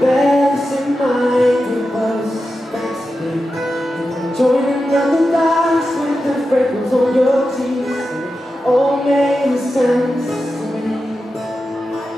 best in mind it was meant to be. And I'm joining the dots with the freckles on your. And it all made sense to me.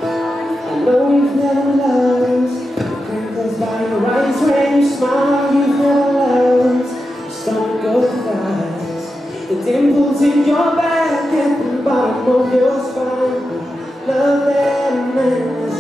I know you've never loved. The crinkles by your eyes when you smile. You've never loved. Your stomach goes fast. The dimples in your back and the bottom of your spine. Love that immensely.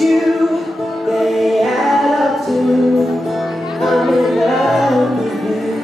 You. They add up to I'm in love with you.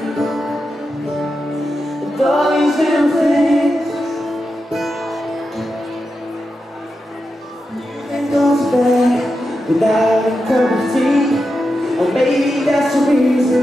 All these little things. Without a maybe oh, that's the reason.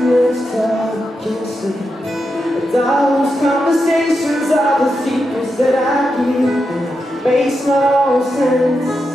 And all those conversations are the secrets that I keep. Makes no sense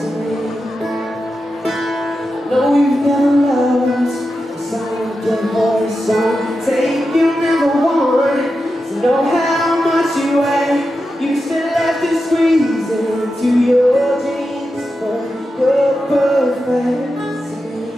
into your jeans, but you're perfect. to.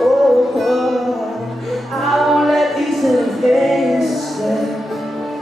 Oh, oh, I won't let these little things slip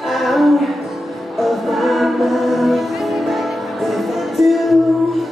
out of my mouth. If I do,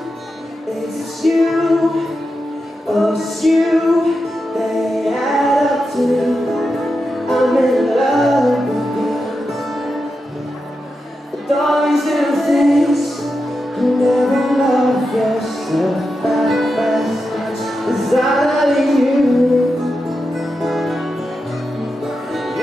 it's you. Oh, it's you.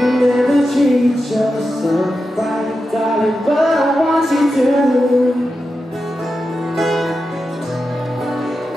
You never treat yourself right, darling, but I want you to.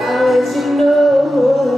I'll let you know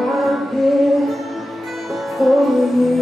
I'm here for you.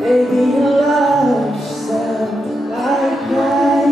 Maybe you love yourself like I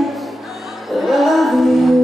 love you.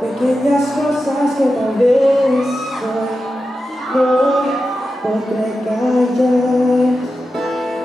Pequeñas cosas que tal vez no podré callar.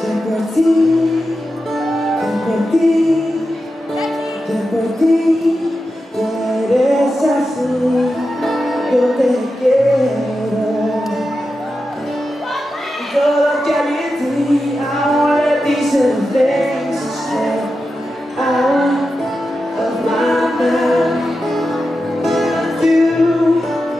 Llego a ti, por ti, por ti, tú eres así, yo te quiero.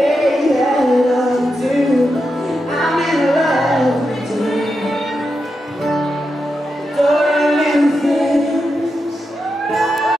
Ei, é.